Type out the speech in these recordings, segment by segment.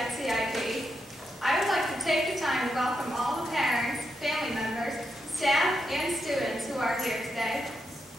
at CIP. I would like to take the time to welcome all the parents, family members, staff, and students who are here today.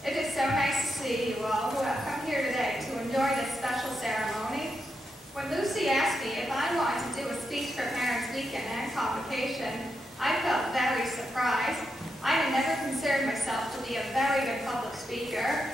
It is so nice to see you all who have come here today to enjoy this special ceremony. When Lucy asked me if I wanted to do a speech for Parents Weekend and Convocation, I felt very surprised. I had never considered myself to be a very good public speaker.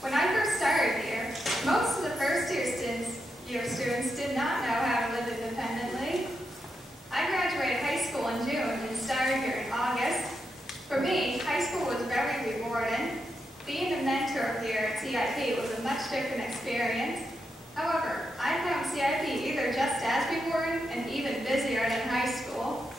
When I first started here, most of the first year students, year students did not know how to live independently. I graduated high school in June and started here in August. For me, high school was very rewarding. Being a mentor here at CIP was a much different experience. However, I found CIP either just as rewarding and even busier than high school.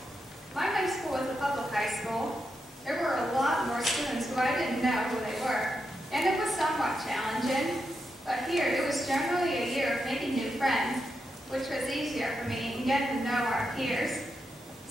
My high school was a public high school. There were a lot more students who I didn't know who they were, and it was somewhat challenging. But here, it was generally a year of making new friends, which was easier for me in getting to know our peers.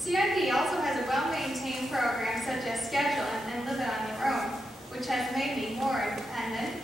CIP also has a well-maintained program such as scheduling and live it on your own, which has made me more independent.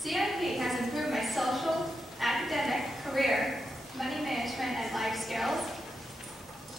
CIP has improved my social, academic, career, money management, and life skills.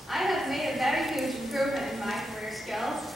I have made a very huge improvement in my career skills.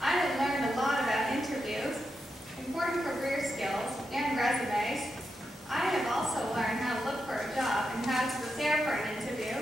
I have learned a lot about interviews, important career skills, and resumes. I have also learned how to look for a job and how to prepare for an interview.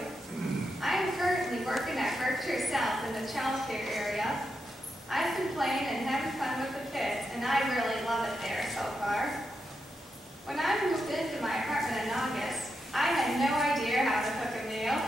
I am currently working at Berkshire South in the child care area. I've been playing and having fun with the kids, and I really love it there so far. When I moved into my apartment in August, I had no idea how to cook a meal.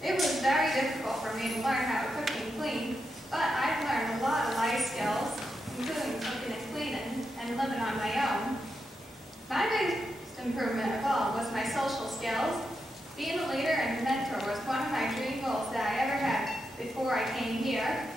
It was very difficult for me to learn how to cook and clean, but I've learned a lot of life skills, including cooking and cleaning and living on my own. My biggest improvement of all was my social skills. Being a leader and mentor was one of my dream goals that I ever had before I came here.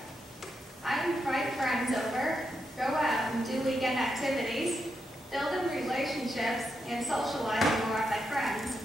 I invite friends over, go out and do weekend activities, building relationships, and socializing more with my friends.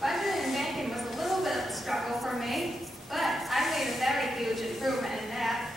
Budgeting and banking was a little bit of a struggle for me, but I made a very huge improvement in that.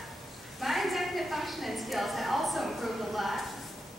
My executive functioning skills have also improved a lot.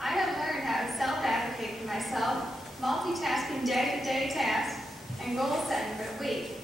I have learned how to self-advocate for myself, multitasking day-to-day tasks, and goal setting for the week.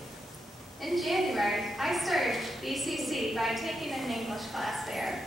In January, I started BCC by taking an English class there.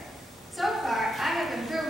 So far, I have improved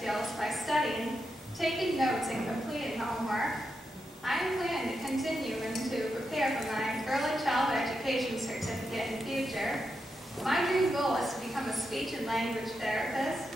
skills by studying, taking notes, and completing homework. I plan to continue and to prepare for my early childhood education certificate in the future. My dream goal is to become a speech and language therapist.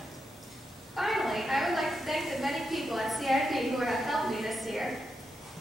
Finally, I would like to thank the many people at CIP who have helped me this year.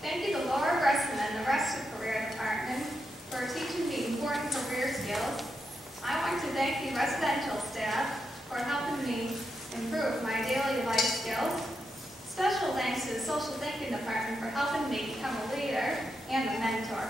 Thank you to Laura Bresson and the rest of the career department for teaching me important career skills. I want to thank the residential staff for helping me improve my daily life skills. Special thanks to the social thinking department for helping me become a leader and a mentor.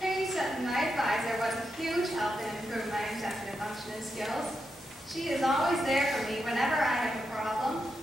Harry Sutton, my advisor, was a huge help in improving my executive functioning skills. She is always there for me whenever I have a problem.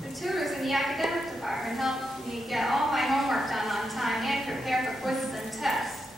The tutors in the academic department help me get all my homework done on time and prepare for quizzes and tests.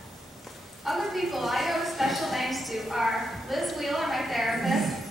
Other people I owe special thanks to are Liz Wheeler, my therapist,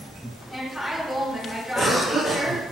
and Kyle Goldman, my drama teacher.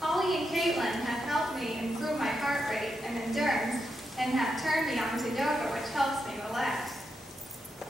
Holly and Caitlin have helped me improve my heart rate and endurance and have turned me on to yoga, which helps me relax.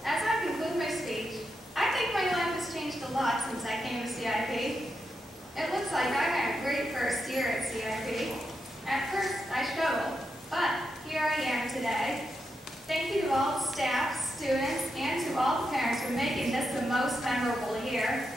As I conclude my speech, I think my life has changed lot since I came to CIP. It looks like I had a great first year at CIP. At first, I struggled, but here I am today. Thank you to all the staff, students, and to all the parents for making this the most memorable year.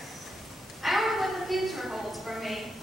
I don't know what the future holds for me,